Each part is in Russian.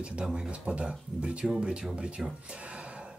Здравствуйте, дамы и господа. Бритье, бритье, бритье.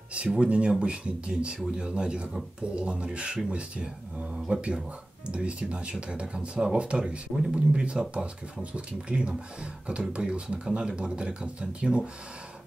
Сегодня необычный день. Сегодня, знаете, такой полон решимости. Э, во-первых, довести начатое до конца. Во-вторых, сегодня будем бриться опаской, французским клином, который появился на канале благодаря Константину.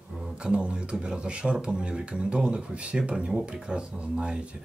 Э, канал на ютубе Разер Шарп, он меня в рекомендованных, вы все про него прекрасно знаете.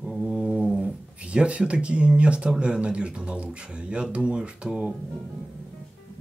Э, я все-таки не оставляю надежду на лучшее. Я думаю, что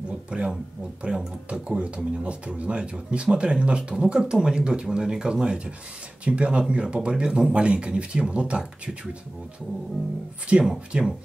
вот прям, вот прям вот такой вот у меня настрой, знаете, вот несмотря ни на что. Ну, как в том анекдоте, вы наверняка знаете, чемпионат мира по борьбе, ну, маленько не в тему, но так, чуть-чуть, вот, в тему, в тему.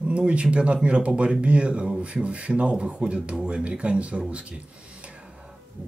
Ну и чемпионат мира по борьбе, э, в финал выходят двое, американец и русский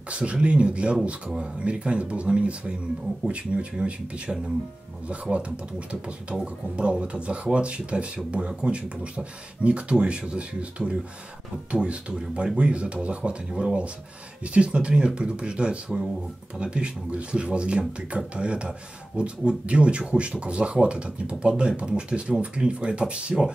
к сожалению, для русского американец был знаменит своим очень-очень-очень печальным захватом, потому что после того, как он брал в этот захват, считай, все, бой окончен, потому что никто еще за всю историю, вот ту историю борьбы из этого захвата не вырывался. Естественно, тренер предупреждает своего подопечного, говорит, слышь, Вазген, ты как-то это, вот, вот делай, что хочешь, только в захват этот не попадай, потому что если он вклинит, это все,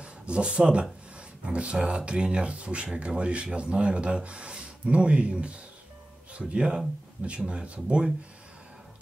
засада. Он говорит, а тренер, слушай, говоришь, я знаю, да. Ну и Судья, начинается бой.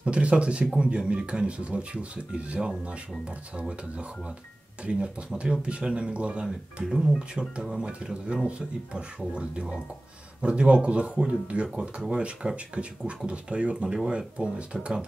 На 30-й секунде американец изловчился и взял нашего борца в этот захват. Тренер посмотрел печальными глазами, плюнул к чертовой матери, развернулся и пошел в раздевалку. В раздевалку заходит, дверку открывает, шкафчик, чекушку достает, наливает полный стакан.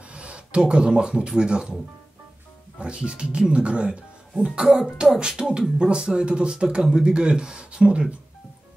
Только замахнуть выдохнул. Российский гимн играет. Он как так, что ты бросает этот стакан, выбегает, смотрит,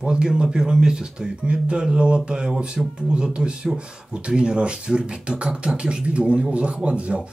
Вазген на первом месте стоит, медаль золотая во все пузо, то все. У тренера аж свербит, да как так, я же видел, он его в захват взял.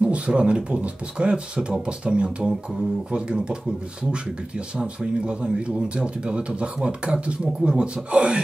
Ну, рано или поздно спускается с этого постамента, он к, к Вазгену подходит, говорит, слушай, говорит, я сам своими глазами видел, он взял тебя в этот захват, как ты смог вырваться? Ой,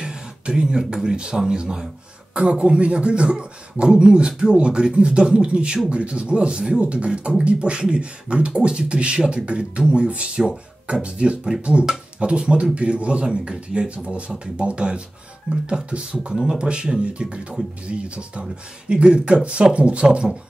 тренер говорит, сам не знаю. Как он меня, говорит, грудную сперло, говорит, не вдохнуть ничего, говорит, из глаз звезды, говорит, круги пошли, говорит, кости трещат, и говорит, думаю, все, капздец приплыл. А то смотрю перед глазами, говорит, яйца волосатые болтаются. Он говорит, так ты, сука, ну на прощание я тебе, говорит, хоть без яиц оставлю. И, говорит, как цапнул, цапнул.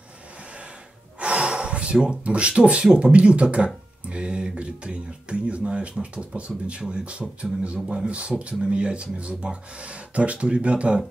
все. Он говорит, что все, победил-то как? Эй, говорит тренер, ты не знаешь, на что способен человек с собственными зубами, с собственными яйцами в зубах. Так что, ребята,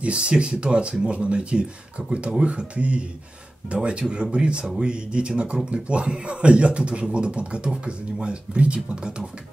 из всех ситуаций можно найти какой-то выход и давайте уже бриться, вы идите на крупный план, а я тут уже водоподготовкой занимаюсь, брите подготовкой.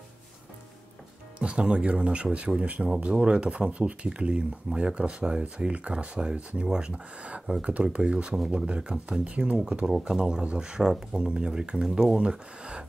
Основной герой нашего сегодняшнего обзора это французский клин, моя красавица или красавица, неважно, э, который появился у нас благодаря Константину, у которого канал Разоршап, он у меня в рекомендованных.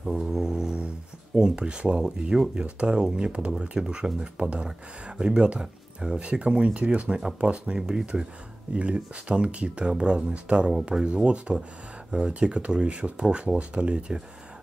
Э, он прислал ее и оставил мне по доброте душевной в подарок. Ребята, э, все, кому интересны опасные бриты, или станки Т-образные старого производства, э, те, которые еще с прошлого столетия.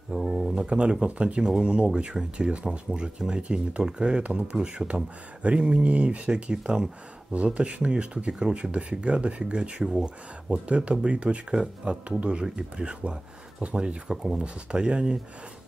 Э, на канале Константина вы много чего интересного сможете найти, не только это, ну плюс еще там ремни всякие там, заточные штуки, короче, дофига, дофига чего. Вот эта бритвочка оттуда же и пришла. Посмотрите, в каком она состоянии.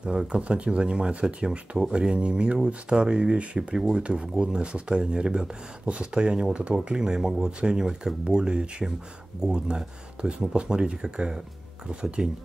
Э, Константин занимается тем, что реанимирует старые вещи и приводит их в годное состояние. Ребят, но состояние вот этого клина я могу оценивать как более чем годное. То есть, ну посмотрите, какая красотень.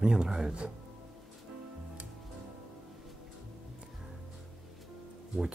Мне нравится. Вот.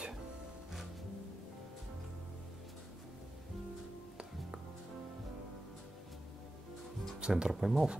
Центр поймался.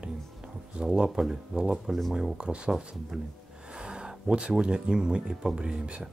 Блин. Залапали, залапали моего красавца, блин. Вот сегодня им мы и побреемся.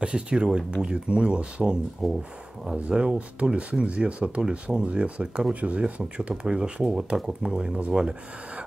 Ассистировать будет мыло Сон of Азеус, то ли сын Зевса, то ли сон Зевса. Короче, с Зевсом что-то произошло, вот так вот мыло и назвали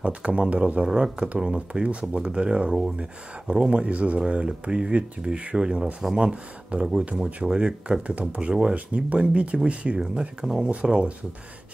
от команды Разарак, который у нас появился благодаря Роме. Рома из Израиля. Привет тебе еще один раз, Роман, дорогой ты мой человек, как ты там поживаешь? Не бомбите вы Сирию, нафиг она вам усралась.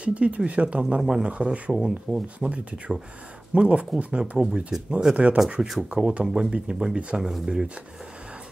Сидите у себя там нормально, хорошо, вон, вон смотрите, что. Мыло вкусное, пробуйте. Ну, это я так шучу. Кого там бомбить, не бомбить, сами разберетесь.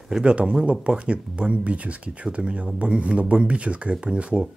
Ребята, мыло пахнет бомбически. Что-то меня на, бом... на бомбическое понесло.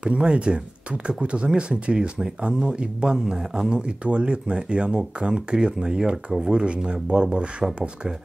Понимаете, тут какой-то замес интересный. Оно и банное, оно и туалетное, и оно конкретно ярко выраженное барбаршаповское.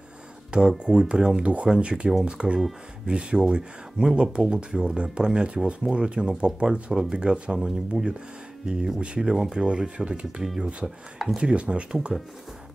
Такой прям духанчик, я вам скажу, веселый. Мыло полутвердое. Промять его сможете, но по пальцу разбегаться оно не будет. и усилия вам приложить все-таки придется. Интересная штука.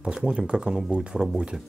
Посмотрим, как оно будет в работе.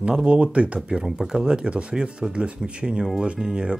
Надо было вот это первым показать. Это средство для смягчения увлажнения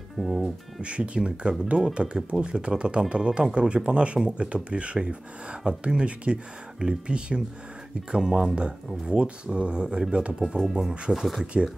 щетины как до, так и после. Трататам, трататам. Короче, по-нашему это пришейв. От Иночки, Лепихин и команда. Вот, э, ребята, попробуем, что это такие.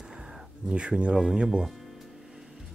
Ничего ни разу не было.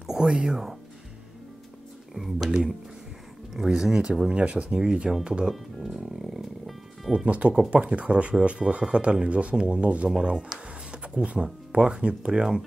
Ой, блин, вы извините, вы меня сейчас не видите, он туда вот настолько пахнет хорошо, я что-то хохотальник засунул и нос заморал. Вкусно, пахнет прям.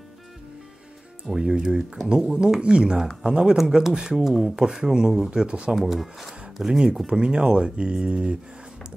Ой-ой-ой. Ну, ну, Ина, она в этом году всю парфюмную эту самую линейку поменяла и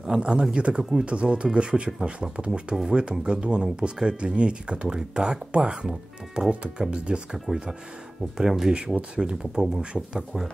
она где-то какую-то золотой горшочек нашла, потому что в этом году она выпускает линейки, которые так пахнут, просто капздец какой-то. Вот прям вещь. Вот сегодня попробуем что-то такое.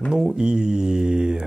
Ну и,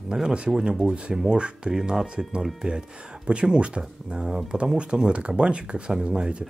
наверное, сегодня будет Симош 13.05. Почему что? Э, потому что, ну, это кабанчик, как сами знаете.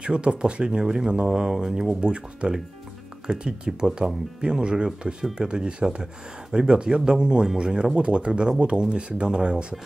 Что-то в последнее время на него бочку стали катить, типа там пену жрет, то все пятое, десятое. Ребят, я давно ему уже не работал, а когда работал, он мне всегда нравился.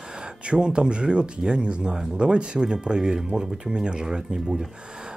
Что он там жрет, я не знаю. Ну давайте сегодня проверим, может быть у меня жрать не будет.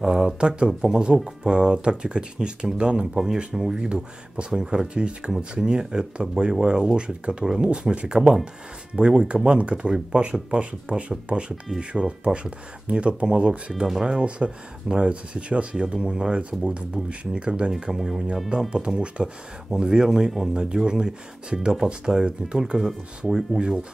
А, так-то помазок по тактико-техническим данным, по внешнему виду, по своим характеристикам и цене, это боевая лошадь, которая, ну, в смысле кабан, боевой кабан, который пашет, пашет, пашет, пашет и еще раз пашет. Мне этот помазок всегда нравился, нравится сейчас, и я думаю, нравится будет в будущем. Никогда никому его не отдам, потому что он верный, он надежный, всегда подставит не только свой узел,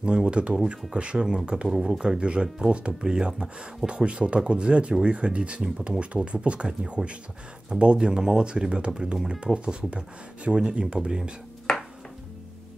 но и вот эту ручку кошерную, которую в руках держать просто приятно. Вот хочется вот так вот взять его и ходить с ним, потому что вот выпускать не хочется. Обалденно, молодцы ребята придумали, просто супер. Сегодня им побреемся.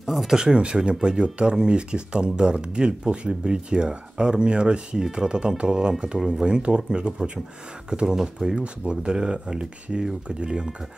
Автошевом сегодня пойдет армейский стандарт, гель после бритья, армия России, трататам, трататам, который военторг, между прочим, который у нас появился благодаря Алексею Кадиленко.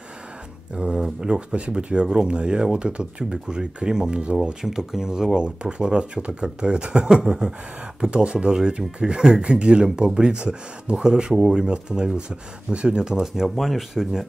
Э, Лех, спасибо тебе огромное. Я вот этот тюбик уже и кремом называл, чем только не называл. И в прошлый раз что-то как-то это пытался даже этим гелем побриться, но хорошо вовремя остановился. Но сегодня ты нас не обманешь, сегодня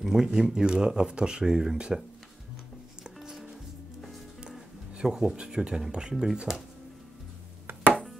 мы им и заавтошеивимся. Все, хлопцы, что тянем, пошли бриться.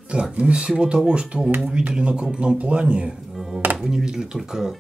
Так, ну из всего того, что вы увидели на крупном плане, э, вы не видели только,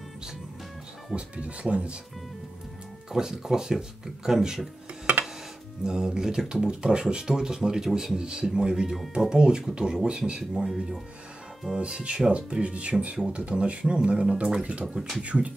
господи, сланец квасец, камешек. Э, для тех, кто будет спрашивать, что это, смотрите 87 видео. Про полочку тоже 87 видео. Э, сейчас, прежде чем все вот это начнем, наверное, давайте так вот чуть-чуть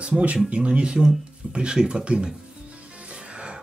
смочим и нанесем пришейф от.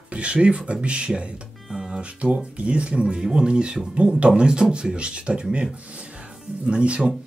Пришейф обещает, э, что если мы его нанесем, ну там на инструкции, я же читать умею, нанесем,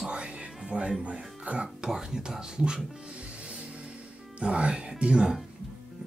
ой, вай как пахнет, а, слушай, Ай, Ина,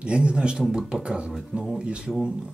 я не знаю, что он будет показывать, но если он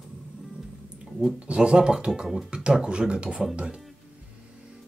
вот за запах только, вот пятак уже готов отдать.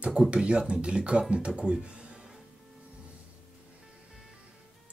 Такой приятный, деликатный такой.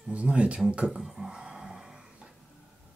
Вы знаете, он как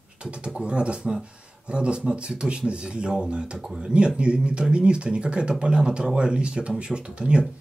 что-то такое радостно, радостно цветочно-зеленое такое. Нет, не, не травянистое, не какая-то поляна, трава, листья, там еще что-то. Нет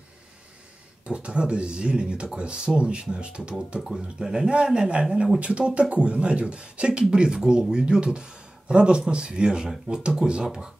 просто радость зелени такое солнечное, что-то вот такое, ля-ля-ля-ля-ля-ля, вот что-то вот такое, знаете, вот всякий бред в голову идет, вот радостно свежее, вот такой запах.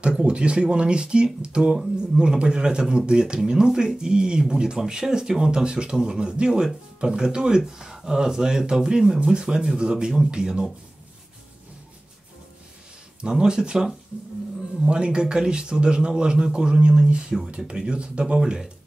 Так вот, если его нанести, то нужно подержать одну, две, три минуты, и будет вам счастье, он там все, что нужно сделает, подготовит, а за это время мы с вами взобьем пену. Наносится маленькое количество, даже на влажную кожу не нанесете, придется добавлять.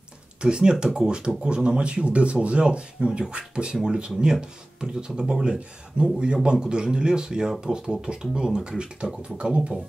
То есть нет такого, что кожу намочил, децл взял, и он тебе по всему лицу. Нет, придется добавлять. Ну, я банку даже не лез, я просто вот то, что было на крышке, так вот выколупал.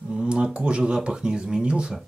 На коже запах не изменился.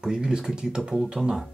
Появились какие-то полутона.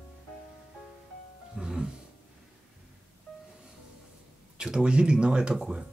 Угу. Что-то вазелиновое такое.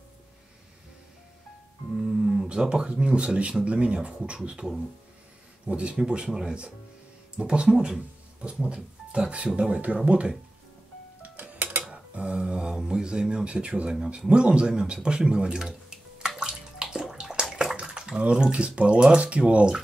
Запах изменился лично для меня в худшую сторону. Вот здесь мне больше нравится. Ну посмотрим, посмотрим. Так, все, давай, ты работай. А, мы займемся, что займемся? Мылом займемся. Пошли мыло делать. А, руки споласкивал.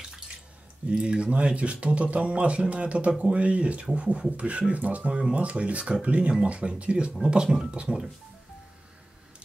И знаете, что-то там масляное это такое есть. Уфу-фу, пришив на основе масла или скрапления масла. Интересно. Ну посмотрим, посмотрим.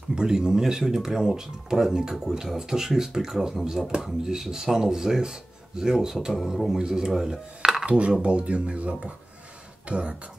Блин, у меня сегодня прям вот праздник какой-то. Автоши с прекрасным запахом. Здесь Sun of Zeus, Zeus от Рома из Израиля. Тоже обалденный запах. Так,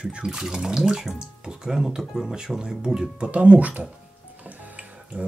чуть-чуть его намочим. Пускай оно такое моченое будет. Потому что э,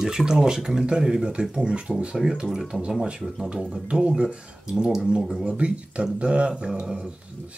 я читал ваши комментарии, ребята, и помню, что вы советовали там замачивать надолго-долго, много-много воды, и тогда э,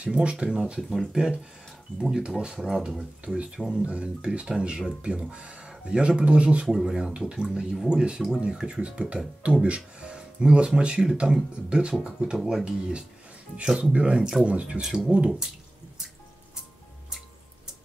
Симош 1305 будет вас радовать, то есть он э, перестанет сжать пену. Я же предложил свой вариант, вот именно его я сегодня и хочу испытать. То бишь, мыло смочили, там децл какой-то влаги есть. Сейчас убираем полностью всю воду,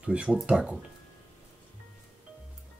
то есть вот так вот.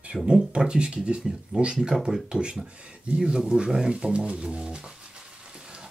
Все, ну практически здесь нет, но уж не капает точно. И загружаем помазок.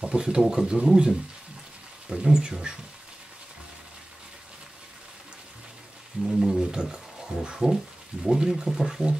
А после того, как загрузим, пойдем в чашу. Ну, мыло так хорошо, бодренько пошло.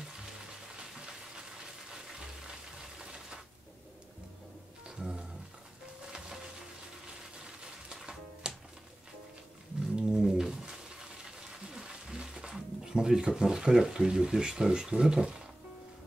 Раскоряк-то идет. Я считаю, что это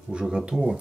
уже готово.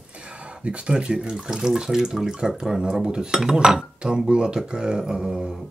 И, кстати, э, когда вы советовали, как правильно работать с симожем, там была такая э,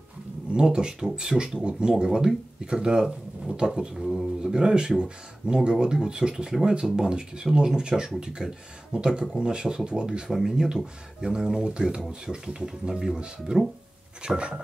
нота, что все, что вот много воды, и когда вот так вот э, забираешь его, много воды, вот все, что сливается от баночки, все должно в чашу утекать. Но так как у нас сейчас вот воды с вами нету, я, наверное, вот это вот все, что тут вот набилось, соберу в чашу.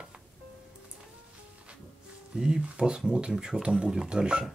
И посмотрим, что там будет дальше.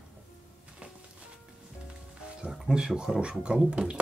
Так, ну все, хорош выколупывать.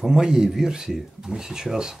По моей версии мы сейчас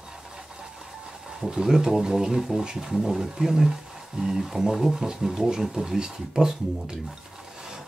вот из этого должны получить много пены и помазок нас не должен подвести. Посмотрим.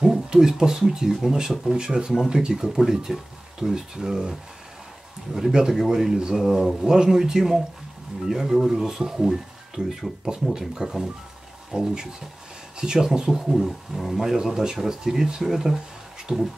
Ну, то есть, по сути, у нас сейчас получается Монтеки Капулетти. То есть, э, ребята говорили за влажную тему, я говорю за сухую. То есть, вот посмотрим, как оно получится. Сейчас на сухую э, моя задача растереть все это, чтобы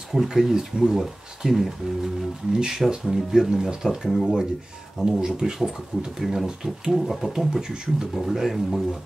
сколько есть мыла с теми э, несчастными, бедными остатками влаги, оно уже пришло в какую-то примерно структуру, а потом по чуть-чуть добавляем мыло.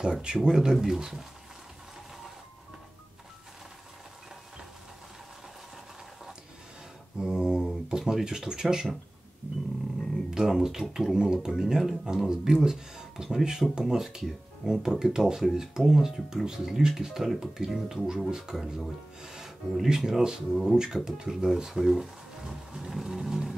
Так, чего я добился? Посмотрите, что в чаше. Да, мы структуру мыла поменяли, она сбилась. Посмотрите, что по мазке он пропитался весь полностью, плюс излишки стали по периметру уже выскальзывать. Э, лишний раз э, ручка подтверждает свое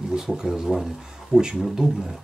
высокое звание. Очень удобная.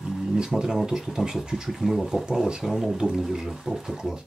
И несмотря на то, что там сейчас чуть-чуть мыло попало, все равно удобно держать. Просто класс.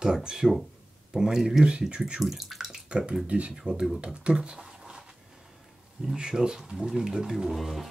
Так, все. По моей версии чуть-чуть. Капель 10 воды вот так тырц. И сейчас будем добивать.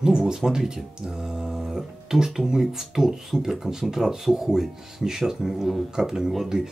Ну вот, смотрите, э, то, что мы в тот суперконцентрат сухой с несчастными каплями воды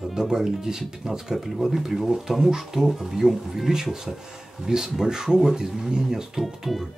добавили 10-15 капель воды, привело к тому, что объем увеличился без большого изменения структуры.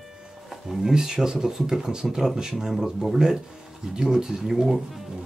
Мы сейчас этот суперконцентрат начинаем разбавлять и делать из него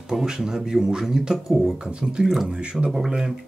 повышенный объем, уже не такого концентрированного, еще добавляем,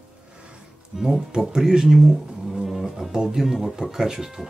но по-прежнему э, обалденного по качеству.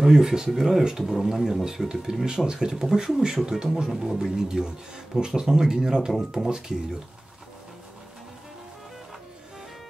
краев я собираю, чтобы равномерно все это перемешалось. Хотя по большому счету это можно было бы и не делать. Потому что основной генератор он по мазке идет.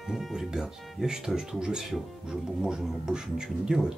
Ну, ребят, я считаю, что уже все. Уже можно больше ничего не делать.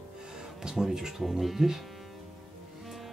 Посмотрите, что у нас здесь.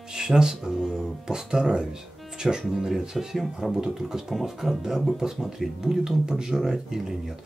Сейчас э, постараюсь в чашу не нырять совсем, а работать только с помазка, дабы посмотреть, будет он поджирать или нет.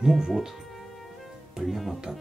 Ну вот, примерно так.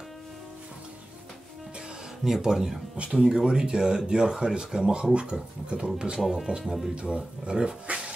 Не, парни, что не говорите, а диархарисская махрушка, которую прислала опасная бритва РФ,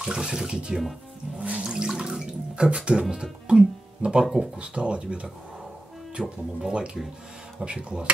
это все-таки тема. Как в термос, так пынь, на парковку стала, тебе так теплым обволакивает. Вообще класс.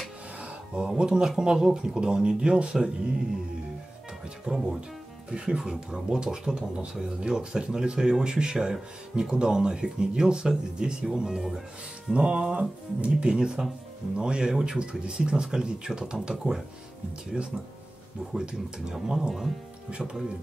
А, вот он наш помазок, никуда он не делся. И давайте пробовать. Пришив уже поработал, что-то он там свое сделал. Кстати, на лице я его ощущаю. Никуда он нафиг не делся, здесь его много. Но не пенится но я его чувствую, действительно скользит, что-то там такое. Интересно. выходит, инк-то не обманул, а? Ну, сейчас проверим.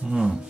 М.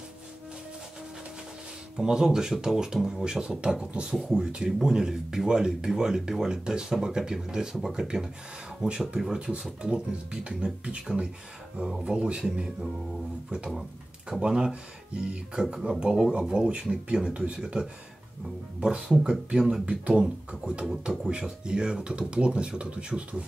Помазок за счет того, что мы его сейчас вот так вот на сухую теребонили, вбивали, вбивали, вбивали, дай собака пены, дай собака пены. Он сейчас превратился в плотный, сбитый, напичканный э, волосями э, этого кабана и как обволо, обволоченный пеной. То есть это э, барсука, пена, бетон какой-то вот такой сейчас. И я вот эту плотность вот эту чувствую.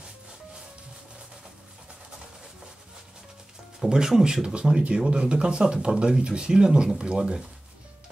По большому счету, посмотрите, его даже до конца-то продавить усилия нужно прилагать.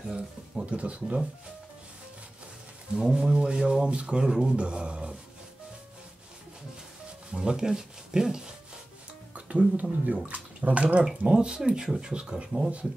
Так, вот это сюда. Ну, мыло я вам скажу, да. Мыло 5? 5? Кто его там сделал? Разрак. Молодцы, что скажешь, молодцы.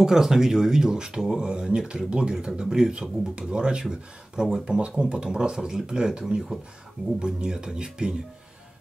Сколько раз на видео я видел, что э, некоторые блогеры, когда бреются, губы подворачивают, проводят по мазкам, потом раз разлепляют, и у них вот губы нет, они в пене.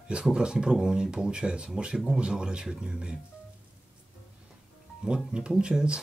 Я сколько раз не пробовал, у меня не получается. Может, я губы заворачивать не умею. Вот, не получается.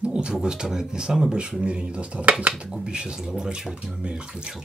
Ну, с другой стороны, это не самый большой в мире недостаток, если ты губище заворачивать не умеешь. Ну что,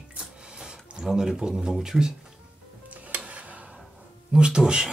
рано или поздно научусь. Ну что ж,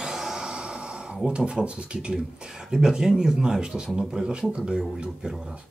вот он французский клин. Ребят, я не знаю, что со мной произошло, когда я его увидел первый раз.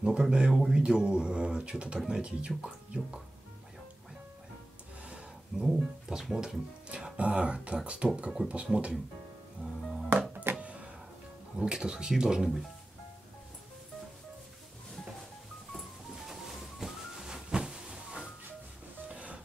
Но когда я его увидел, э, что-то так, знаете, юг, юг, мое, мое, мое. Ну, посмотрим. А, так, стоп, какой посмотрим. А, Руки-то сухие должны быть.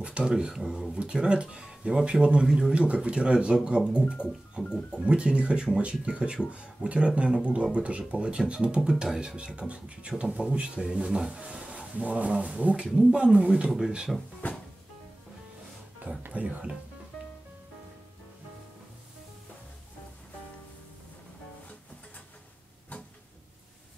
Во-вторых, э, вытирать. Я вообще в одном видео видел, как вытирают за, об губку. Об губку. Мыть я не хочу, мочить не хочу. Вытирать, наверное, буду об это же полотенце. Ну, попытаюсь, во всяком случае. Что там получится, я не знаю. Ну, а руки, ну, банную вытру, да и все. Так, поехали.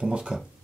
С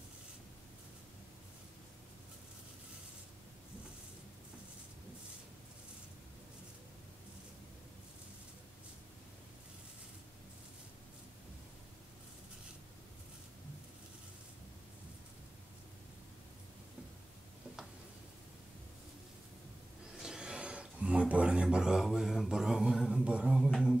Мы парни бравые, бравые, бравые.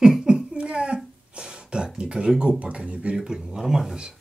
Так, не кажи губ, пока не перепрыгнул. Нормально все.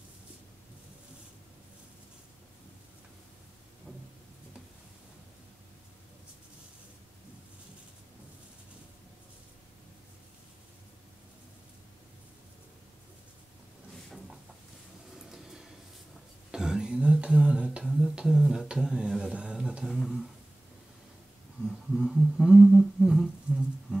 Da da da da da da da. Mm mm mm mm mm mm mm.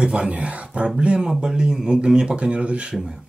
Ой, парни, проблема, блин, ну для меня пока неразрешимая.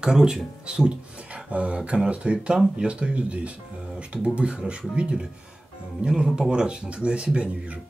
Короче, суть. Э, камера стоит там, я стою здесь. Э, чтобы вы хорошо видели, э, мне нужно поворачиваться, тогда я себя не вижу.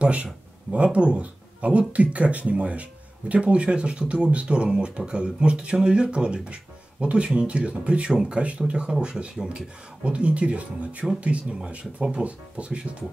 Паша, вопрос. А вот ты как снимаешь? У тебя получается, что ты обе стороны можешь показывать. Может, ты что на зеркало лепишь? Вот очень интересно. Причем качество у тебя хорошее съемки. Вот интересно, на что ты снимаешь? Это вопрос по существу.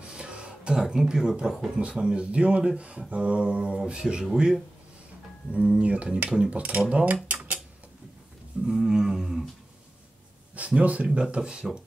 Так, ну первый проход мы с вами сделали. Э, все живые. Нет, никто не пострадал. М-м-м. Снес, ребята, все.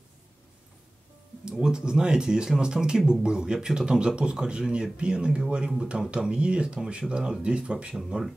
Вот знаете, если на станке бы был, я бы что-то там за скольжения пены говорил бы, там, там есть, там еще да, здесь вообще ноль.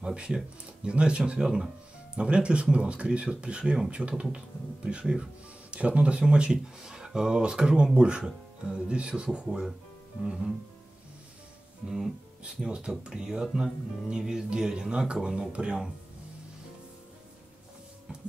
Вообще. Не знаю, с чем связано. Навряд ли с мылом, скорее всего, с пришеевом. Что-то тут пришеев. Сейчас надо все мочить. Э, скажу вам больше. Э, здесь все сухое. Угу. Снес так приятно. Не везде одинаково, но прям...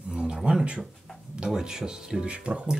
Ну, нормально, что? Давайте сейчас следующий проход.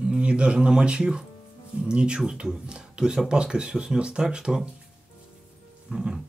И даже намочив, не чувствую. То есть опаской все снес так, что... М-м.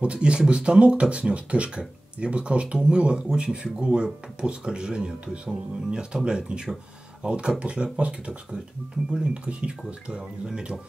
Вот если бы станок так снес, тэшка, я бы сказал, что у мыла очень фиговое подскольжение. То есть он не оставляет ничего. А вот как после опаски, так сказать, ну, блин, косичку оставил, не заметил.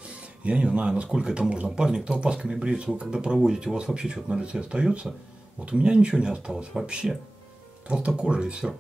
Я не знаю, насколько это можно. Парни, кто опасками бреется, вы когда проводите, у вас вообще что-то на лице остается. Вот у меня ничего не осталось вообще. Просто кожа и все.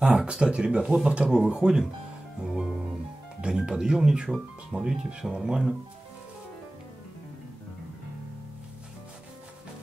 А, кстати, ребят, вот на второй выходим. Э, да не подъел ничего. Смотрите, все нормально.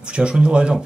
В чашу не лазил.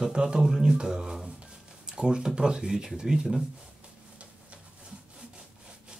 Густота-то уже не та. Кожа-то просвечивает, видите, да?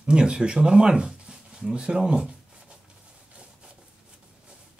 Нет, все еще нормально, но все равно.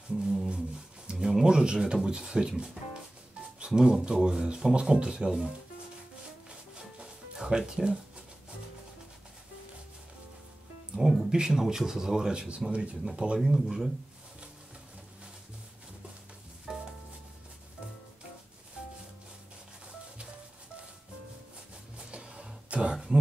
Не может же это быть с этим, с мылом-то, с помазком-то связано. Хотя... О, губище научился заворачивать, смотрите, наполовину уже.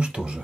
Что же.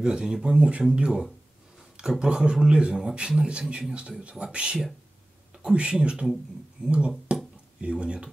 Ребят, я не пойму, в чем дело. Как прохожу лезвием, вообще на лице ничего не остается. Вообще. Такое ощущение, что мыло, и его нету.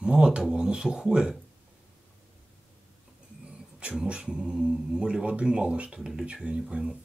Мало того, оно сухое. Че, может, моли воды мало, что ли, или что, я не пойму.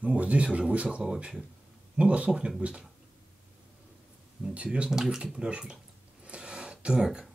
Ну, вот здесь уже высохло вообще. Мыло сохнет быстро. Интересно девушки пляшут. Так,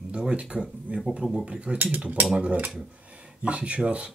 давайте-ка я попробую прекратить эту порнографию. И сейчас,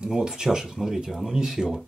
ну вот в чаше, смотрите, оно не село.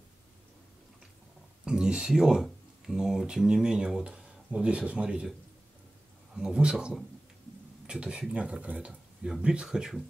Не село, но тем не менее, вот, вот здесь вот смотрите, оно высохло. Что-то фигня какая-то. Я бриться хочу.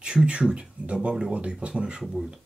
Чуть-чуть добавлю воды и посмотрим, что будет.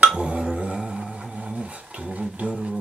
Пора в ту дорогу,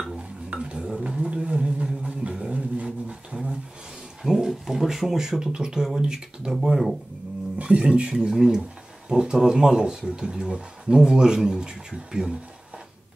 большому счету, то, что я водички-то добавил, я ничего не изменил. Просто размазал все это дело, ну, увлажнил чуть-чуть пену.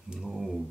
Ну,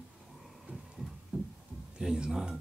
я не знаю.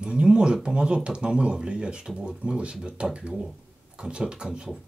Ну не может помазок так на мыло влиять, чтобы вот мыло себя так вело, в конце концов.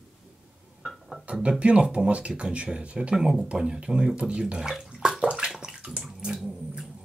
Когда пена в помазке кончается, это я могу понять, он ее подъедает.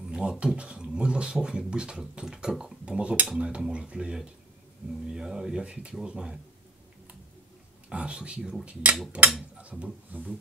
Ну а тут мыло сохнет быстро, тут как помазок на это может влиять. Ну, я, я фиг его знаю. А, сухие руки, ее парни. Забыл, забыл.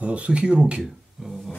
А, сухие руки. А,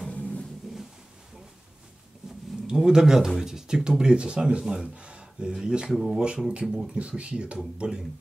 ну, вы догадываетесь. Те, кто бреется, сами знают. Э, если ваши руки будут не сухие, то, блин,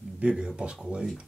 бегая паску лови.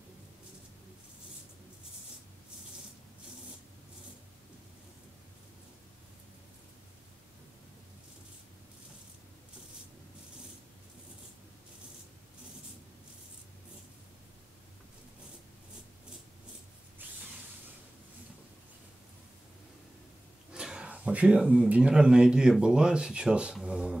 Вообще генеральная идея была сейчас э,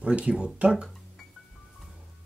пройти вот так.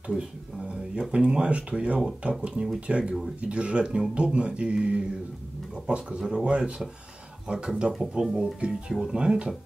То есть э, я понимаю, что я вот так вот не вытягиваю и держать неудобно, и опаска зарывается. А когда попробовал перейти вот на это,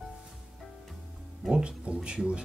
вот получилось.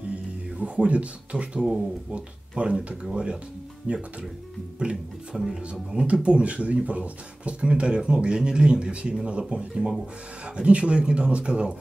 И выходит то, что вот парни-то говорят, некоторые, блин, вот фамилию забыл. Ну ты помнишь, извини, пожалуйста. Просто комментариев много. Я не Ленин, я все имена запомнить не могу. Один человек недавно сказал,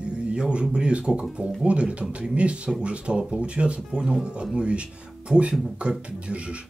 я уже брею сколько, полгода или там три месяца, уже стало получаться, понял одну вещь. Пофигу, как ты держишь.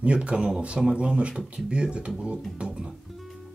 Нет канонов. Самое главное, чтобы тебе это было удобно.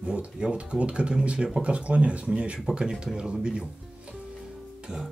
Вот. Я вот, вот к этой мысли я пока склоняюсь. Меня еще пока никто не разубедил. Так.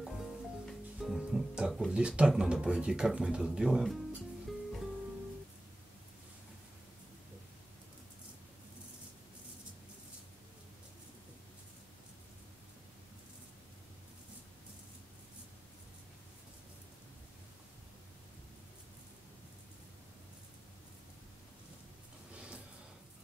Так, вот здесь так надо пройти. Как мы это сделаем?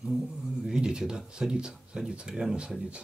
Ну, видите, да, садится, садится, реально садится.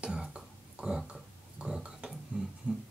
Так, как, как это? Мгм.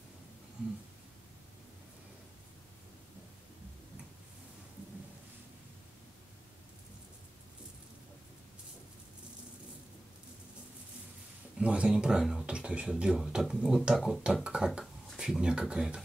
Это неправильно, вот то, что я сейчас делаю. Так, вот так вот, так как фигня какая-то.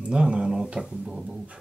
Да, наверное, вот так вот было бы лучше.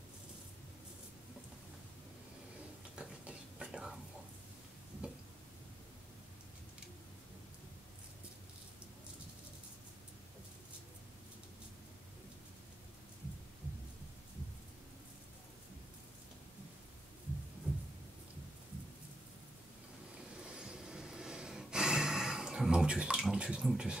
Научусь, научусь, научусь.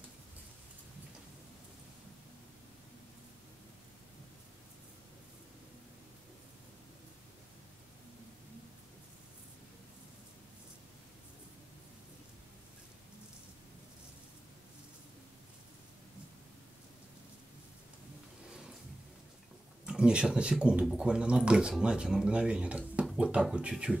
Мне сейчас на секунду, буквально на децл, знаете, на мгновение, так, вот так вот чуть-чуть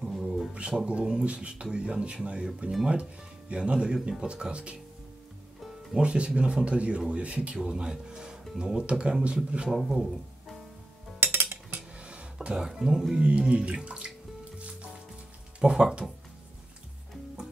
э, пришла в голову мысль, что я начинаю ее понимать, и она дает мне подсказки. Может, я себе нафантазировал, я фиг его знает. Но вот такая мысль пришла в голову. Так, ну и по факту.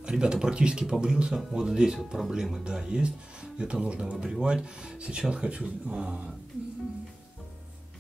Ребята, практически побрился. Вот здесь вот проблемы, да, есть. Это нужно выбривать. Сейчас хочу... А,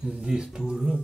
здесь тоже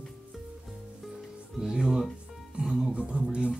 сделала много проблем.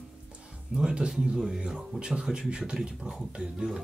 Но это снизу вверх. Вот сейчас хочу еще третий проход сделать.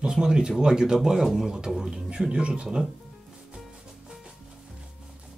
Ну смотрите, влаги добавил, мыло-то вроде ничего держится, да?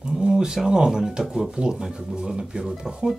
Ну, все равно оно не такое плотное, как было на первый проход,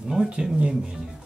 но тем не менее.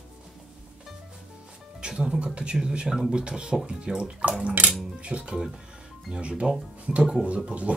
Что-то оно как-то чрезвычайно быстро сохнет. Я вот прям, честно сказать, не ожидал такого западло.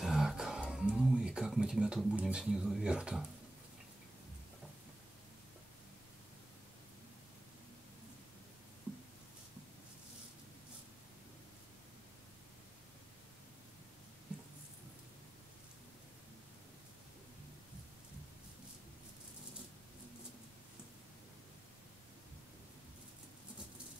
Так, ну и как мы тебя тут будем снизу вверх-то?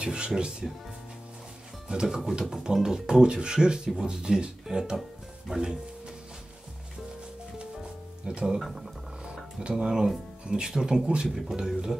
Против шерсти. Это какой-то попандос против шерсти вот здесь. Это, блин. Это, это, наверное, на четвертом курсе преподаю, да?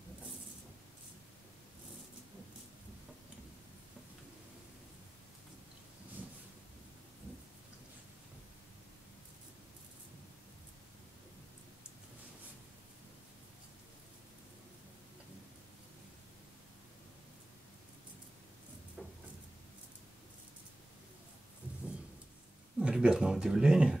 Удивление.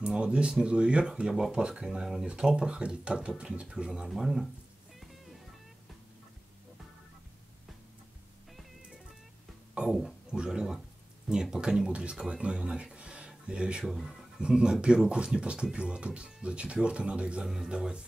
Но вот здесь снизу вверх я бы опаской, наверное, не стал проходить. Так-то, в принципе, уже нормально. Ау, ужалила. Не, пока не буду рисковать, но его нафиг. Я еще на первый курс не поступил, а тут за четвертый надо экзамен сдавать.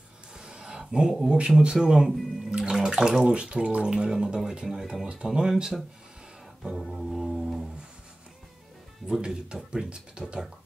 Ну, в общем и целом, пожалуй, что, наверное, давайте на этом остановимся выглядит-то в принципе-то так.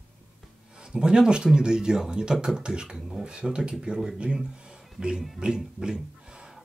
Ну, понятно, что не до идеала, не так, как тышкой, но все-таки первый блин, блин, блин, блин.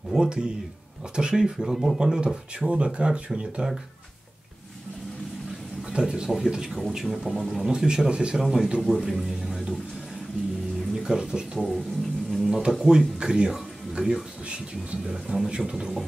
Вот и автошейф, и разбор полетов, что да как, что не так. Кстати, салфеточка очень мне помогла. Но в следующий раз я все равно и другое применение найду. И мне кажется, что на такой грех грех щетину собирать, надо на чем-то другом.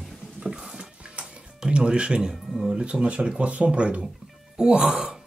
Принял решение. Э, лицо вначале квасцом пройду. Ох!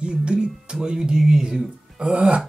Ядрит твою дивизию. А!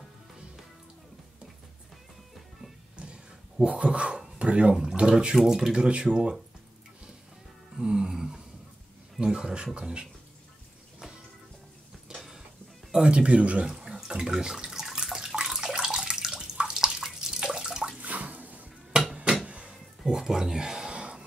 Ух, как прям драчево, придрачево. Ну и хорошо, конечно. А теперь уже компресс. Ох, парни,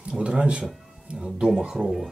вот раньше э, дома Хрова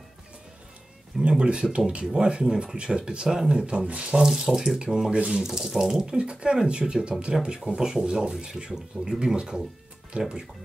у меня были все тонкие вафельные, включая специальные, там сам салфетки в магазине покупал. Ну, то есть какая разница, что тебе там тряпочку, он пошел, взял и все, что тут. Любимый сказал, тряпочку,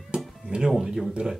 миллион, иди выбирай.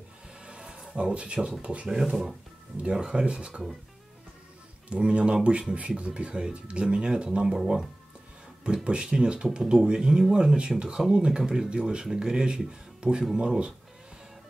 А вот сейчас вот после этого, Диар Харрисовского, вы меня на обычную фиг запихаете. Для меня это number one. Предпочтение стопудовое. И неважно, чем ты холодный компресс делаешь или горячий, пофигу мороз.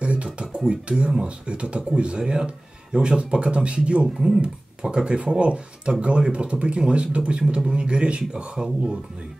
Это такой термос, это такой заряд – я вот сейчас пока там сидел, ну, пока кайфовал, так в голове просто прикинул, если бы, допустим, это был не горячий, а холодный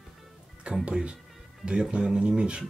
компресс, да я бы, наверное, не меньше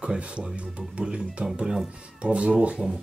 кайф словил бы, блин, там прям по-взрослому.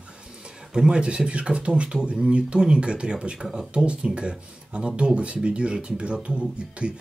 Понимаете, вся фишка в том, что не тоненькая тряпочка, а толстенькая, она долго в себе держит температуру, и ты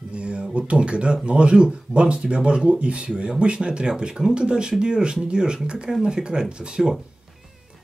э, вот тонкая, да, наложил, бамс, тебя обожгло, и все. И обычная тряпочка. Ну, ты дальше держишь, не держишь, ну, какая нафиг разница, все.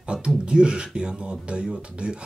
А тут держишь, и оно отдает, отдает.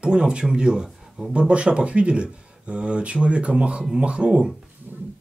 Понял, в чем дело? В барбаршапах видели? Э, человека мах, махровым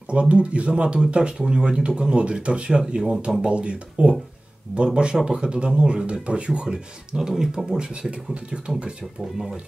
кладут и заматывают так, что у него одни только ноздри торчат, и он там балдеет. О, в барбаршапах это давно уже, видать, прочухали. Надо у них побольше всяких вот этих тонкостей поузнавать.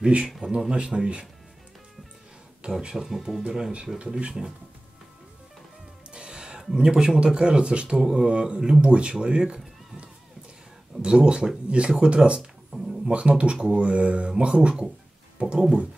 Вещь, однозначно вещь. Так, сейчас мы поубираем все это лишнее. Мне почему-то кажется, что э, любой человек, взрослый, если хоть раз мохнатушку, э, махрушку попробует,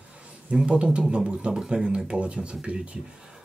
ему потом трудно будет на обыкновенные полотенца перейти.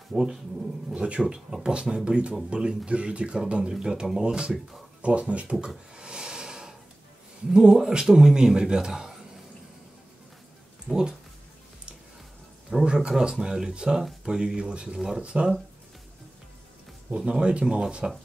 Вот зачет, опасная бритва, блин, держите кардан, ребята, молодцы, классная штука. Ну, что мы имеем, ребята? Вот, рожа красная лица появилась из ларца. Узнавайте молодца.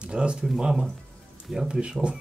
Здравствуй, мама я пришел.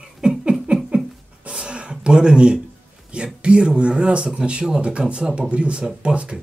Парни, я первый раз от начала до конца побрился опаской.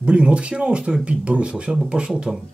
Блин, вот херово, что я пить бросил. Сейчас бы пошел там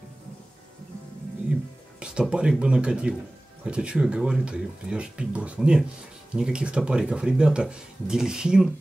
и стопарик бы накатил. Хотя, что я говорю-то, я же пить бросил. Не, никаких стопариков. Ребята, дельфин.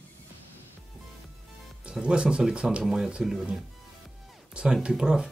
Согласен с Александром моя цель Сань, ты прав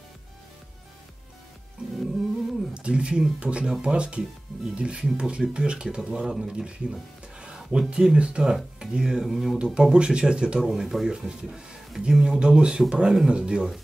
дельфин после опаски и дельфин после пешки – это два разных дельфина. Вот те места, где мне удалось, по большей части это ровные поверхности, где мне удалось все правильно сделать,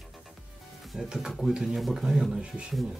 это какое-то необыкновенное ощущение.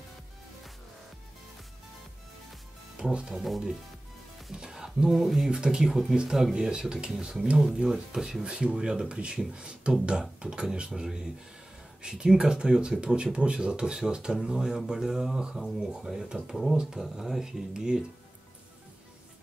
Просто обалдеть. Ну и в таких вот местах, где я все-таки не сумел сделать в силу ряда причин, тут да, тут, конечно же, и щетинка остается и прочее, прочее, зато все остальное, бляха, муха, это просто офигеть.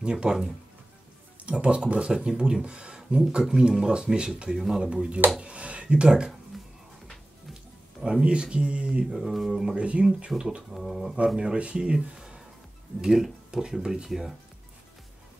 Не, парни, опаску бросать не будем. Ну, как минимум раз в месяц-то ее надо будет делать. Итак, армейский э, магазин, что тут, э, армия России, гель после бритья.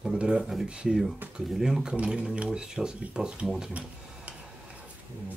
Благодаря Алексею Кадиленко мы на него сейчас и посмотрим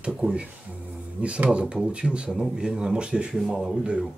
такой э, не сразу получился. Ну, я не знаю, может я еще и мало выдавил.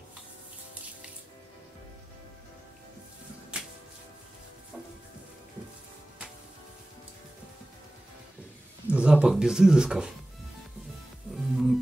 Запах без изысков.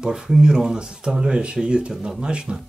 Парфюмированная составляющая есть однозначно.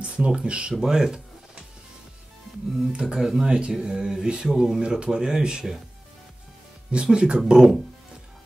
С ног не сшибает. Такая, знаете, э, веселая, умиротворяющая. Не в смысле как бром,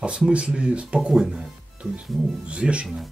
а в смысле спокойная. То есть, ну, взвешенная.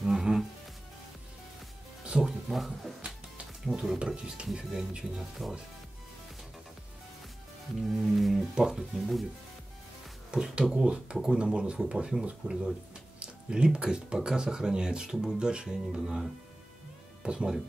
Угу. Сохнет махом. Вот уже практически нифига ничего не осталось. Пахнуть не будет. После такого спокойно можно свой парфюм использовать. Липкость пока сохраняется. Что будет дальше, я не знаю. Посмотрим.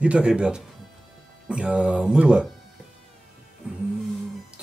Итак, ребят, э, мыло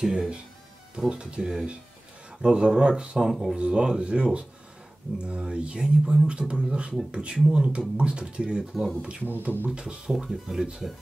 теряюсь. Просто теряюсь. Разорак, Son of Zeus. Я не пойму, что произошло. Почему оно так быстро теряет влагу? Почему оно так быстро сохнет на лице?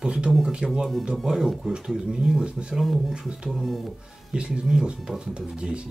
После того, как я влагу добавил, кое-что изменилось, но все равно в лучшую сторону, если изменилось, ну, процентов 10.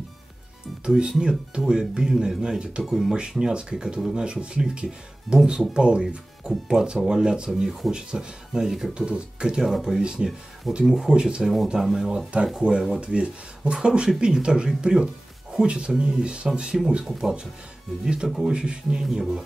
То есть нет той обильной, знаете, такой мощняцкой, которая, знаешь, вот сливки, бумс упал и купаться, валяться в ней хочется, знаете, как кто-то котяра по весне, вот ему хочется, ему там и вот такое вот весь. Вот в хорошей пене также и прет, хочется мне сам всему искупаться. Здесь такого ощущения не было.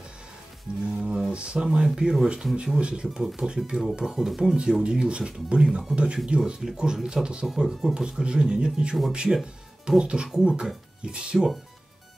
Э, самое первое, что началось, если после первого прохода, помните, я удивился, что, блин, а куда что делать, или кожа лица-то сухое, какое подскольжение, нет ничего вообще, просто шкурка и все.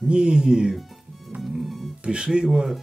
Ни пришеева,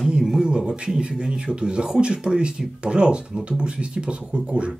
ни мыло, вообще нифига ничего. То есть захочешь провести, пожалуйста, но ты будешь вести по сухой коже.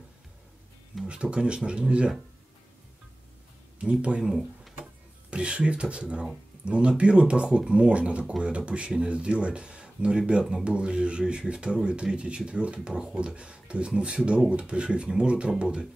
Что, конечно же, нельзя. Не пойму. Пришеев так сыграл. Ну, на первый проход можно такое допущение сделать. Но, ребят, ну был же еще и второй, и третий, и четвертый проходы. То есть, ну, всю дорогу-то Пришеев не может работать.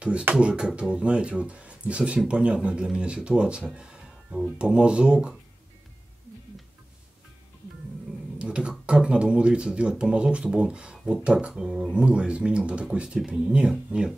То есть, тоже как-то, вот знаете, вот не совсем понятная для меня ситуация. Помазок. Это как, как надо умудриться сделать помазок, чтобы он вот так э, мыло изменил до такой степени? Нет, нет.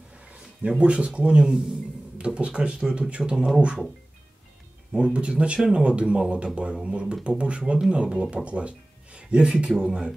Я больше склонен допускать, что я тут что-то нарушил. Может быть, изначально воды мало добавил, может быть, побольше воды надо было покласть. Я фиг его знает.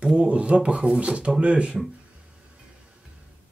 По запаховым составляющим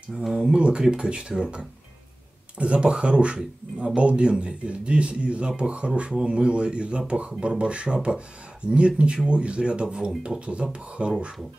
э, мыло крепкая четверка. Запах хороший, обалденный. Здесь и запах хорошего мыла, и запах барбаршапа. Нет ничего из ряда вон, просто запах хорошего.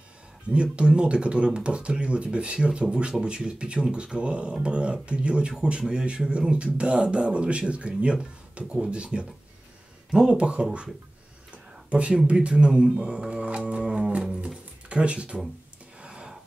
Нет той ноты, которая бы прострелила тебя в сердце, вышла бы через печенку и сказала, а, брат, ты делай, что хочешь, но я еще вернусь. Ты, да, да, возвращайся скорее. Нет, такого здесь нет. Но запах хороший. По всем бритвенным э, качествам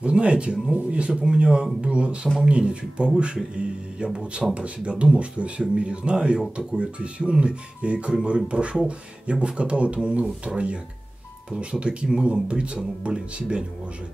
вы знаете, ну, если бы у меня было самомнение чуть повыше, и я бы вот сам про себя думал, что я все в мире знаю, я вот такой вот весь умный, я и Крым, и Рым прошел, я бы вкатал этому мылу трояк. Потому что таким мылом бриться, ну, блин, себя не уважать.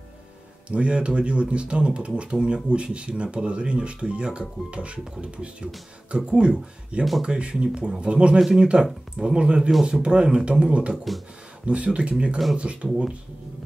Но я этого делать не стану, потому что у меня очень сильное подозрение, что я какую-то ошибку допустил. Какую, я пока еще не понял. Возможно, это не так. Возможно, я сделал все правильно, это мыло такое. Но все-таки мне кажется, что вот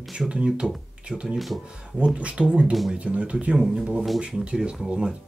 что-то не то что-то не то. Вот что вы думаете на эту тему, мне было бы очень интересно узнать.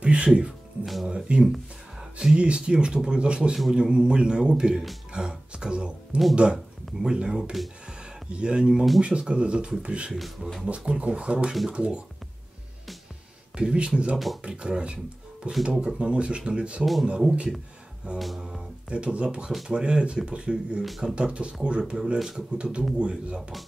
Пришеев э, им в связи с тем, что произошло сегодня в мыльной опере, а, сказал, ну да, в мыльной опере, я не могу сейчас сказать за твой пришеев, насколько он хорош или плох. Первичный запах прекрасен. После того, как наносишь на лицо, на руки, э, этот запах растворяется, и после э, контакта с кожей появляется какой-то другой запах.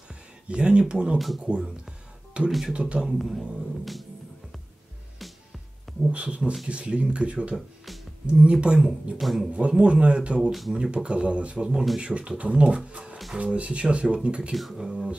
Я не понял, какой он. То ли что-то там э, уксусно с кислинкой, что-то. Не пойму, не пойму. Возможно, это вот мне показалось, возможно, еще что-то. Но э, сейчас я вот никаких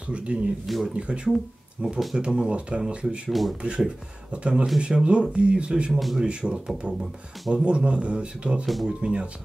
суждений делать не хочу. Мы просто это мыло оставим на следующий, ой, пришейв, оставим на следующий обзор и в следующем обзоре еще раз попробуем. Возможно, ситуация будет меняться.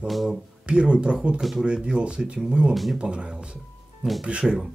Э, первый проход, который я делал с этим мылом, мне понравился. Ну, пришейвом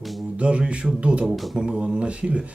даже еще до того, как мы мыло наносили,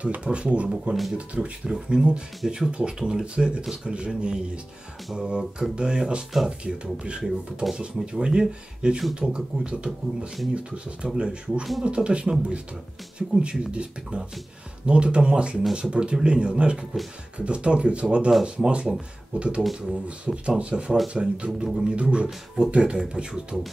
то есть прошло уже буквально где-то 3-4 минут, я чувствовал, что на лице это скольжение есть. А, когда я остатки этого пришеева пытался смыть в воде, я чувствовал какую-то такую маслянистую составляющую. Ушло достаточно быстро, секунд через 10-15. Но вот это масляное сопротивление, знаешь, как вот, когда сталкивается вода с маслом, вот эта вот э, субстанция, фракция, они друг с другом не дружат, вот это я почувствовал.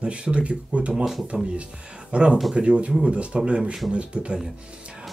Значит, все-таки какое-то масло там есть. Рано пока делать выводы, оставляем еще на испытание.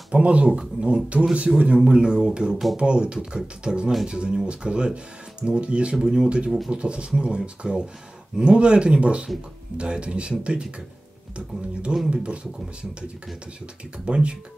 Помазок, ну, он тоже сегодня в мыльную оперу попал, и тут как-то так, знаете, за него сказать. Ну вот если бы не вот эти вопросы с мылом, я бы сказал, ну да, это не барсук, да, это не синтетика. Так он и не должен быть барсуком, а синтетика это все-таки кабанчик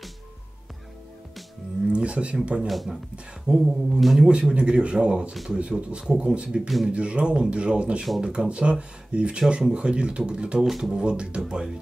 не совсем понятно. Ну, на него сегодня грех жаловаться. То есть вот сколько он себе пены держал, он держал от начала до конца, и в чашу мы ходили только для того, чтобы воды добавить.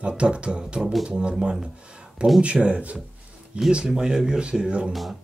А так-то отработал нормально. Получается, если моя версия верна,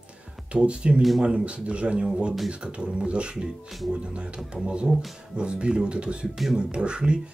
то вот с тем минимальным содержанием воды, с которой мы зашли сегодня на этот помазок, взбили вот эту всю пену и прошли,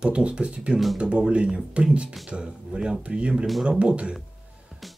потом с постепенным добавлением, в принципе-то вариант приемлемый работает.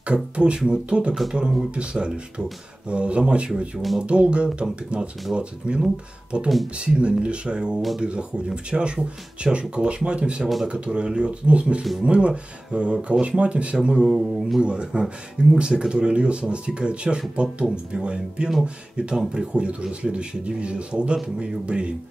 Как, впрочем, и тот, о котором вы писали, что э, замачивать его надолго, там 15-20 минут, потом сильно не лишая его воды заходим в чашу, чашу калашматим, вся вода, которая льется, ну в смысле в мыло, э, калашматим, вся мыло, мыло, эмульсия, которая льется, она стекает в чашу, потом вбиваем пену, и там приходит уже следующая дивизия солдат, и мы ее бреем.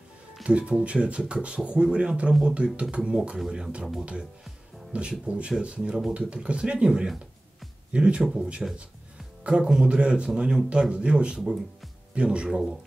То есть получается как сухой вариант работает, так и мокрый вариант работает. Значит, получается не работает только средний вариант – или что получается? Как умудряются на нем так сделать, чтобы пену жрало?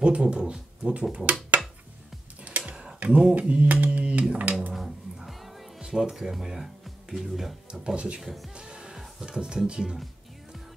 Вот вопрос, вот вопрос. Ну и э, сладкая моя пилюля, опасочка от Константина.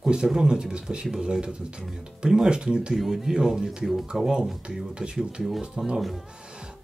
Костя, огромное тебе спасибо за этот инструмент. Понимаю, что не ты его делал, не ты его ковал, но ты его точил, ты его восстанавливал.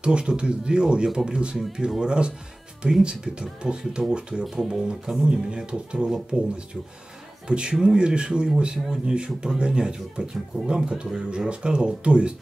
То, что ты сделал, я побрился им первый раз – принципе-то, после того, что я пробовал накануне, меня это устроило полностью. Почему я решил его сегодня еще прогонять вот по тем кругам, которые я уже рассказывал? То есть,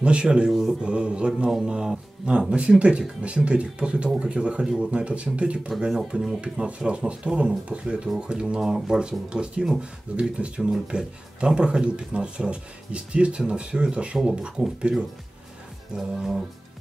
вначале его э, загнал на, а, на синтетик, на синтетик. После того, как я заходил вот на этот синтетик, прогонял по нему 15 раз на сторону, после этого уходил на бальцевую пластину с гритностью 0,5. Там проходил 15 раз. Естественно, все это шел обушком вперед.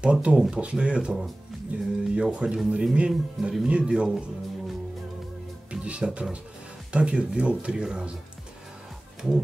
Потом, после этого, Э, я уходил на ремень, на ремне делал 50 э, раз. Так я сделал три раза.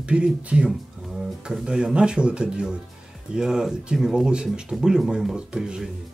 Перед тем, э, когда я начал это делать, я теми волосами, что были в моем распоряжении,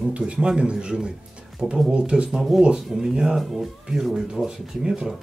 ну то есть маминой жены, попробовал тест на волос, у меня вот первые 2 сантиметра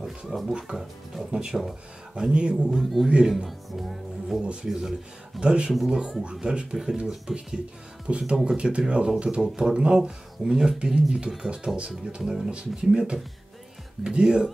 от обушка, от начала, они уверенно волос резали. Дальше было хуже, дальше приходилось пыхтеть после того, как я три раза вот это вот прогнал, у меня впереди только остался где-то, наверное, сантиметр, где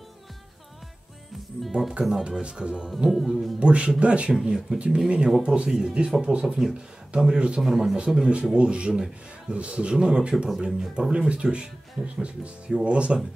бабка надвое сказала. Ну, больше да, чем нет, но тем не менее вопросы есть. Здесь вопросов нет. Там режется нормально, особенно если волос жены. С женой вообще проблем нет. Проблемы с тещей, ну, в смысле, с ее волосами.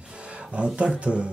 А так-то,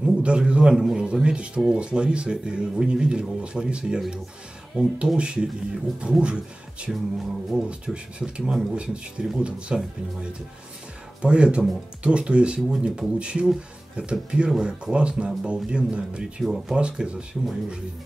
ну, даже визуально можно заметить, что волос Ларисы, э, вы не видели волос Ларисы, я видел, он толще и упруже, чем э, волос тещи. Все-таки маме 84 года, вы сами понимаете. Поэтому то, что я сегодня получил, это первое классное, обалденное бритье опаской за всю мою жизнь.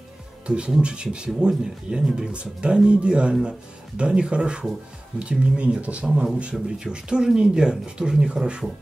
То есть лучше, чем сегодня, я не брился. Да, не идеально, да, не хорошо, но тем не менее это самое лучшее бритье. Что же не идеально, что же не хорошо?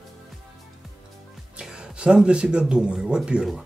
Сам для себя думаю, во-первых,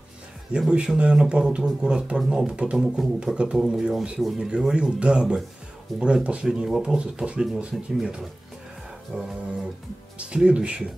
я бы еще, наверное, пару-тройку раз прогнал бы по тому кругу, про которому я вам сегодня говорил, дабы убрать последние вопросы с последнего сантиметра. Э, следующее.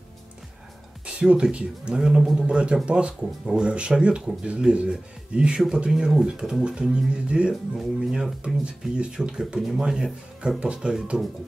Все-таки, наверное, буду брать опаску, шаветку без лезвия и еще потренируюсь, потому что не везде у меня, в принципе, есть четкое понимание, как поставить руку.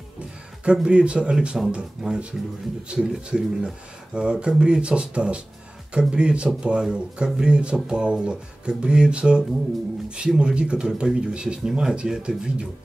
Как бреется Александр, моя цирюльна, э, как бреется Стас, как бреется Павел, как бреется Паула, как бреется ну, все мужики, которые по видео все снимают, я это видел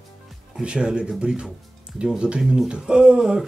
включая Олега бритву, где он за три минуты, о,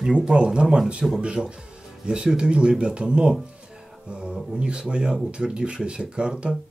не упало, нормально, все, побежал. Я все это видел, ребята, но э, у них своя утвердившаяся карта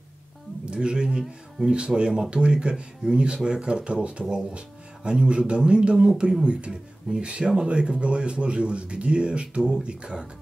движений, у них своя моторика и у них своя карта роста волос. Они уже давным-давно привыкли, у них вся мозаика в голове сложилась, где, что и как.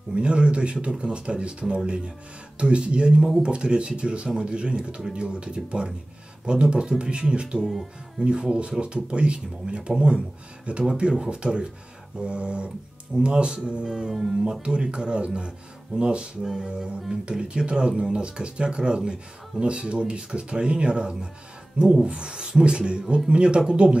У меня же это еще только на стадии становления. То есть я не могу повторять все те же самые движения, которые делают эти парни – по одной простой причине, что у них волосы растут по-ихнему, у меня по-моему. Это во-первых. Во-вторых, э, у нас э, моторика разная, у нас э, менталитет разный, у нас костяк разный, у нас физиологическое строение разное. Ну, в смысле, вот мне так удобно,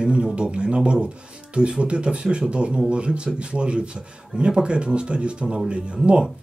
ему неудобно, и наоборот. То есть вот это все сейчас должно уложиться и сложиться. У меня пока это на стадии становления. Но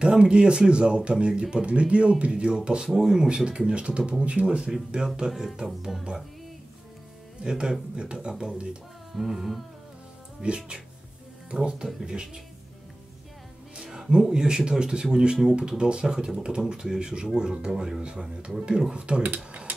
там, где я слезал, там я где подглядел, переделал по-своему, все-таки у меня что-то получилось. Ребята, это бомба. Это, это обалдеть. Угу. Вещь. Просто вещь. Ну, я считаю, что сегодняшний опыт удался, хотя бы потому, что я еще живой разговариваю с вами. Это во-первых. Во-вторых,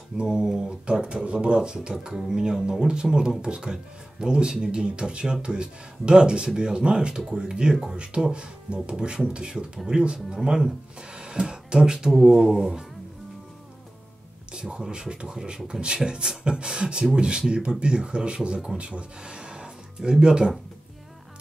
но так-то разобраться, так меня на улицу можно выпускать волосы нигде не торчат. То есть, да, для себя я знаю, что кое-где, кое-что, но по большому-то счету побрился, нормально. Так что все хорошо, что хорошо кончается. Сегодняшняя эпопея хорошо закончилась. Ребята,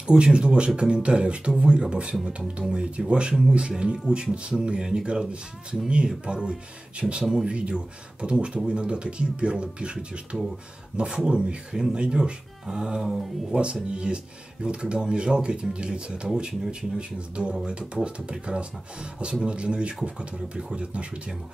Очень жду ваших комментариев, что вы обо всем этом думаете. Ваши мысли, они очень ценны, они гораздо ценнее порой, чем само видео, потому что вы иногда такие перлы пишете, что на форуме хрен найдешь, а у вас они есть. И вот когда вам не жалко этим делиться, это очень-очень-очень здорово, это просто прекрасно, особенно для новичков, которые приходят в нашу тему.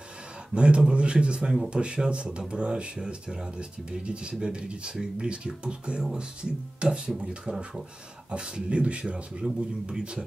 На этом разрешите с вами попрощаться. Добра, счастья, радости. Берегите себя, берегите своих близких. Пускай у вас всегда все будет хорошо. А в следующий раз уже будем бриться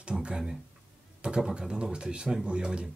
станками. Пока-пока. До новых встреч. С вами был я, Вадим.